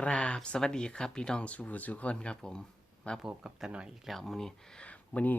กราบสวัสดีครับพี่น้องสู่สุคนครับผม มาพบกับตาหน่อยอีกแล้วมื้อนี้มื้อนี้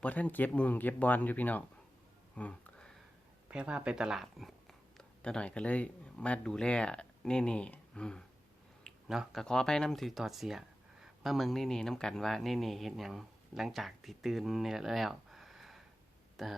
บ่ท่านเก็บมุงเก็บบอลอยู่พี่น้องอืมแพ้ว่าไปตลาดตาหน่อยก็เลย มาดูแลนี่นี่อืมเนาะก็ขออภัยน้ำที่ตอดเสียมาเมืองนี่นี่น้ำกันว่านี่นี่เห็นหยังหลังจากที่ตื่นแล้วแต่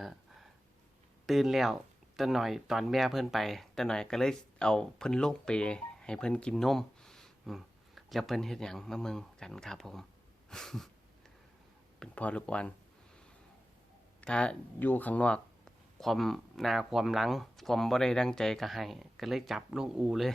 ตื่นแล้วตาหน่อยตอนแม่เพิ่นไปตาหน่อยก็เลยเอาเพิ่นลงไปให้เพิ่นกินนม แล้วเพิ่นเฮ็ดหยังมาเมืองกันครับผม เป็นพอลูกวัน ถ้าอยู่ข้างนอก ความนาความหลัง ความบ่ได้ดังใจก็ให้ ก็เลยจับลงอูเลย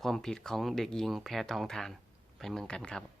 ความผิดของเด็กหญิงแพรทองทานไปเมืองกันครับ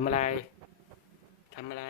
ำอะไร ทำอะไร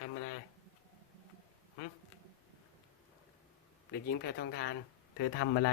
ทำอะไรหึเด็กหญิงแพรทองทาน เธอทำอะไร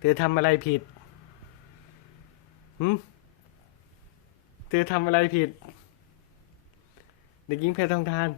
เธอทำอะไรผิดหึเธอทำอะไรผิด เด็กหญิงแพรทองทาน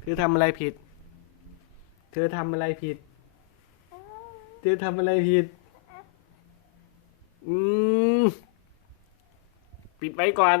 เธอทำอะไรผิด เธอทำอะไรผิด เธอทำอะไรผิด อืม ปิดไว้ก่อน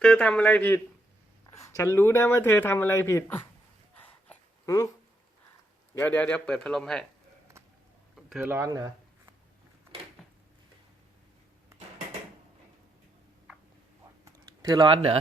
เธอทำอะไรผิด ฉันรู้นะว่าเธอทำอะไรผิดหืเดี๋ยวเดี๋ยวเดี๋ยวเปิดพัดลมให้ เธอร้อนเหรอ เธอร้อนเหรอ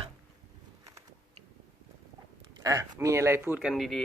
อะ มีอะไรพูดกันดี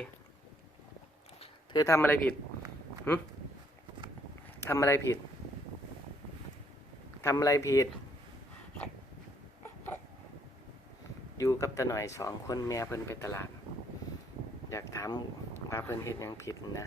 ๆ เธอทำอะไรผิดหึทำอะไรผิด ทำอะไรผิด อยู่กับตาหน่อยสองคนแม่เพิ่นไปตลาด อยากถามว่าเพิ่นเฮ็ดหยังผิดนะ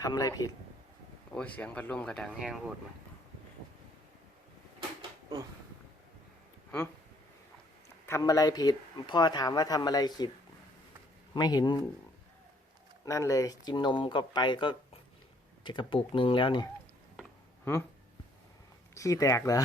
ทำอะไรผิด โอ้ยเสียงพัดลมกระดังแห้งโหดมันอื้อหึ ทำอะไรผิด พ่อถามว่าทำอะไรผิด ไม่เห็น นั่นเลย กินนมก็ไปก็จะกระปุกหนึ่งแล้วเนี่ยหึขี้แตกเหรอ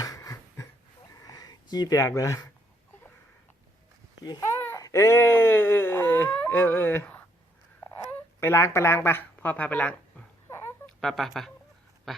ขี้แตกเหรอเออเออเออเออไปล้างไปล้างปะพ่อพาไปล้างไปไปไปไป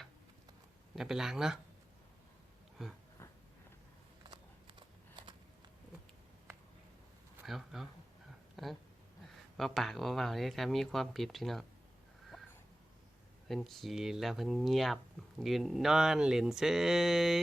เดี๋ยวไปล้างเนาะ เอาเอาเอาว่าปากว่าเบาเนี่ยถ้ามีความผิดพี่น้องเพิ่นขี่แล้วเพิ่นเงียบ ยืนนอนเล่นเซย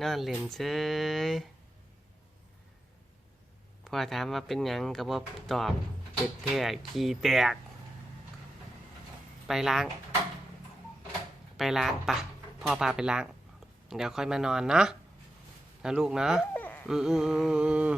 นอนเล่นเซยพอถามว่าเป็นหยังก็บ่ตอบเจ็ดแท้ขี่แตก ไปล้าง ไปล้างปะพ่อพาไปล้าง เดี๋ยวค่อยมานอนเนาะนะลูกเนาะ อืมอืมอืมอืม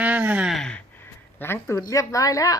อ่าล้างตูดเรียบร้อยแล้ว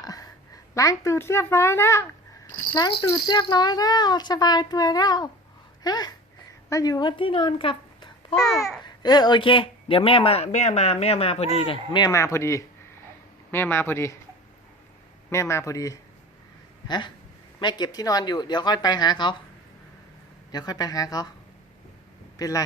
ล้างตูดเรียบร้อยแล้ว ล้างตูดเรียบร้อยแล้ว สบายตัวแล้วฮะมาอยู่บนที่นอนกับพ่อ เออโอเค เดี๋ยวแม่มา แม่มาแม่มาพอดีเลยแม่มาพอดี แม่มาพอดี แม่มาพอดีฮะแม่เก็บที่นอนอยู่ เดี๋ยวค่อยไปหาเขา ดี๋ยวค่อยไปหาเขา เป็นไร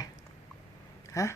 ฮะ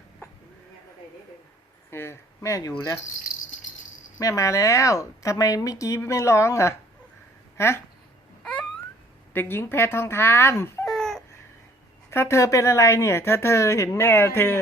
เออ แม่อยู่แล้ว แม่มาแล้วทำไมเมื่อกี้ไม่ร้องอะ ฮะ เด็กหญิงแพทองทาน ถ้าเธอเป็นอะไรเนี่ย ถ้าเธอเห็นแม่เธอ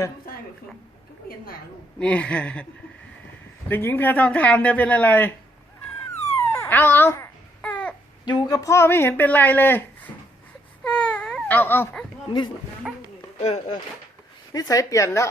เรียนหนาลูกนี่เด็กหญิงแพทองทานเธอเป็นอะไร เอาเอาอยู่กับพ่อไม่เห็นเป็นไรเลย เอาเอานี่เออเออนิสัยเปลี่ยนแล้ว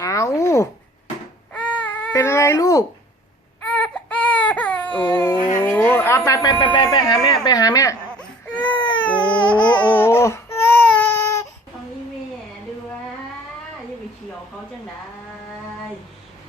เอาเป็นอะไรลูก โอ้เอาไปไปไปไปไปหาแม่ไปหาแม่ โอ้โอ้เอานี่แม่ดูว่าอย่าไปเฉียวเขาจังได้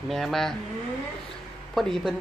แม่มาอืมพอดีเพิ่นข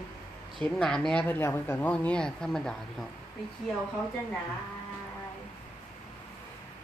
เห็นหน้าแม่เพิ่นแล้วเพิ่นก็งอเงี้ยธรรมดาพี่น้องไปเคี่ยวเขาจังได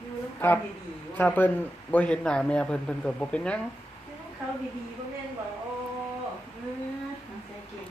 อยู่น้ำครัเขาบ ดีๆถ้าเพิ่นบ่เห็นหน้าแม่เพิ่นเพิ่นก็บ่เป็นหยังอยู่น้ำเขาดีๆบ่แม่นบ่โอ้อือใส่เก่ง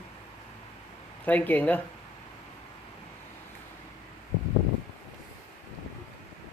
ใส่กางเก่งเด้อ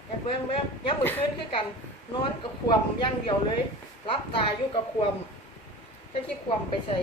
อยากเบิ่งเบิ่งยามมื้อคืนคือกัน นอนกับความอย่างเดียวเลยรับตาอยู่กับความจะคิดความไปใส่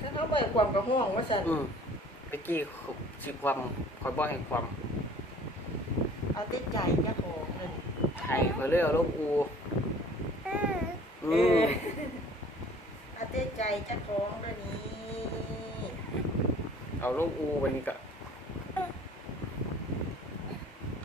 ถ้าเขาไปความกับห้องว่าซั่น อืมตะกี้สิความคอยบ่ให้ความ เอาติดใจเจ้าของเลยให้คอยเลยเอาลงอูเออือมเอาติดใจเจ้าของเดี๋ยวนี้เอาลงอูวันนี้ก็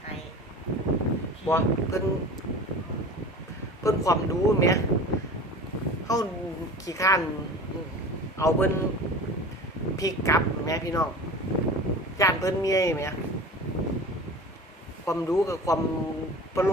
ไอ้บ่เพิ่นเพิ่นความรู้แหมเฮาขี้ข้าน เอาเพิ่นพลิกกลับแหม่พี่น้องย่านเพิ่นเมียแหม ความรู้กับความโปร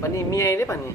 บัดนี้เมียได้บัดนี้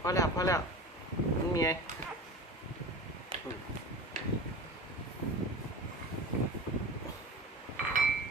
พอแล้วพอแล้วเมีย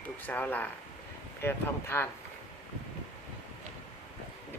ลูกสาวล่ะแพทย์ทองทาน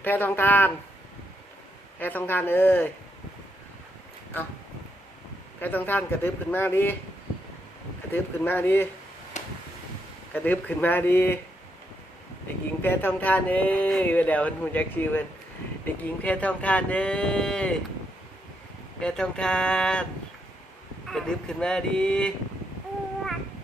แพทย์ทองทาน แพทย์ทองทานเอ้ยเอาแพทย์ทองทานกระดึบขึ้นมาดิกระดึบขึ้นมาดิ กระดึบขึ้นมาดิเด็กหญิงแพทย์ทองทานเอ้ยเวลาคนหูจักชื่อเพิ่นเด็กหญิงแพทย์ทองทานเอ้ยแพทย์ทองทานกระดึบขึ้นมาดิ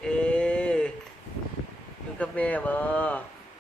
เอออยู่กับแม่บ่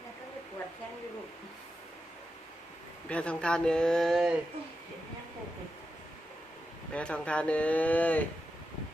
แล้วก็ไปปวดแข้งอยู่ลูกแพทย์ทองทานเอ้ยเห็นแข้งปวดเลยแพทย์ทองทานเอ้ย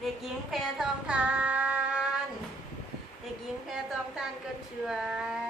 เด็กหญิงแพรทองทานเด็กหญิงแพรทองทานคนสว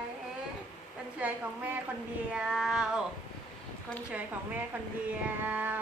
ยคนสวยของแม่คนเดียว คนสวยของแม่คนเดียว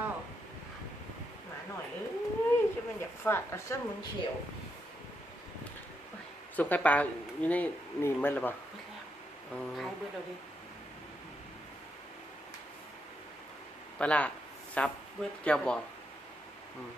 หมาหน่อยเอ้ยจะมันอยากฟาดเอาเส้นมุนเฉียวสุกไข่ปลาอยู่ในนี่มันหรือเปล่าหมดแล้วอืมขายเบิดเอาดิปลาร้าซับเบิดแก้วบองอืม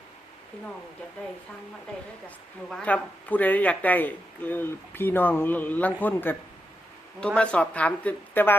พี่น้องอยากได้ช่างมาได้ได้จ้ะมือวานครับผู้ใดอยากได้เอ่อพี่น้องลังคนก็โทรมาสอบถามแต่แต่ว่า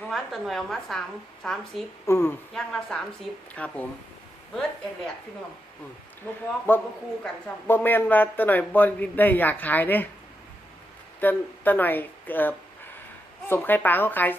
มือวานตัวหน่วยเอามาสามสามสิบอืมย่างละสามสิบครับผม เบิดเอแหลกพี่น้องอืมบ่พอบ่ บ่คู่กันซ้ำบ่แม่นว่าแต่หน่อยบ่ได้อยากขายเด้แต่แต่หน่อยเอ่อสมไข่ปลาเขาขาย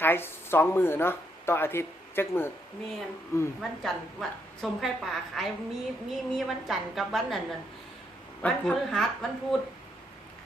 ขายสองมื้อเนาะต่ออาทิตย์ จักมื้อแม่นอืม วันจันทร์ว่าสมไข่ปลาขายมีมีมีวันจันทร์กับวันนั้นนั่นวัวันนพุพธฤหัสวันพุธ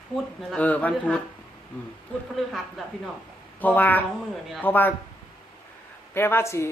พุธนั่นแหละเออวันพุธพฤหัสอืม พุธพฤหัสละพี่น้องเพราะว่า สองมื้อนี่ล่ะเพราะว่าแปลว่าสิบ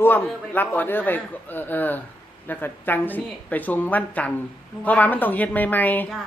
ร่วมออไรับออเดอร์ไปก่นนะเออเออแล้วก็จังสิมื้อนี้ไปชงวันจันทร์เมื่อวาน เพราะว่ามันต้องเฮ็ดใหม่จ้า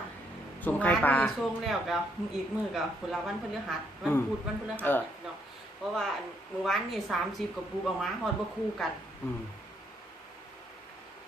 สมไข่ปลาเมื่อวานมีช่วงแล้วกับอีกมือกับผลวันพฤหัสวันอืมพุธวันพฤหัสเออเนาะ เพราะว่าอันเมื่อวานนี่สามสิบกับปูกออกมาฮอดบ่คู่กันๆอืม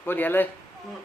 บ่เดียวเลยอืม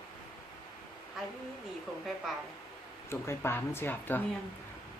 ขายดีดีของไข่ปลาเนี่ยสมไข่ปลามันเสียบตัวเนียน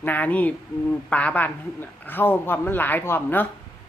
นานี่อืมปลาบ้านเฮาพร้อมมันหลายพร้อมเนาะ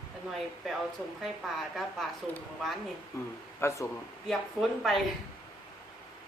แต่หน่อยไปเอาสมไข่ปลากับปลาสมของร้านนี่อืมผสมเปียกฝนไป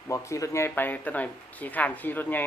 บอกขี่รถใหญ่ไปแต่หน่อยขี่ข้านขี่รถใหญ่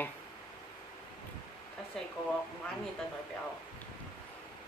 ถ้าใส่กรอกของร้านนี่แต่หน่อยไปเอา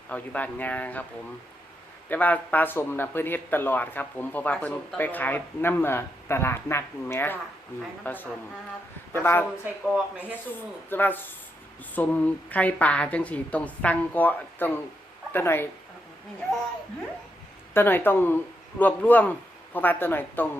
เอาอยู่บ้านงาครับผม แต่ว่าปลาสมน่ะเพิ่นเฮ็ดตลอดครับ ผมเพราะว่าเพิ่นไปขายน้ำเอ่อตลาดนัดแหมจ้าอืมขายน้ำปลาสมตลาดแต่นัดปลาว่าสมใส่กรอกในเฮ็ดซุมือแต่ว่าสมไข่ปลาจังสีต้องสั่งก็ต้องตะหน่อยเอาไม่เนี่ยตะหน่อยต้องรวบรวม เพราะว่าตะหน่อยต้อง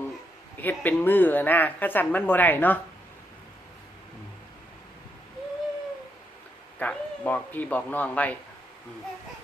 เฮ็ดเป็นมือนะข้าสั่นมันบ่ได้เนาะกะบอกพี่บอกน้องไว้อืม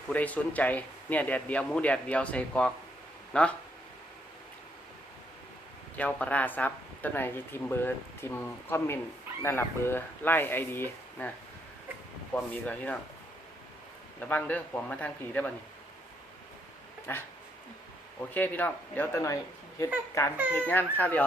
ผู้ใดสนใจเนี่ยแดดเดียวหมูแดดเดียวใส่กรอกเนาะเจ้าปลาร้าซับตะหน่อยจะทิมเบอร์ทิมคอมเมนต์นั่นล่ะเบอร์ไล่ไอดีนะความมีกแล้วพี่น้องระวังเด้อผมมาทางผีได้อบ่นี่นะโอเคพี่น้องเดี๋ยวตะหน่อยเหตุการณ์เหตุงานข้าวเดียว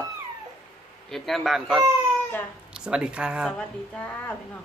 เหตุงานบ้านก่อนจ้าสวัสดีครัสบวัสดีจ้าพี่น้อง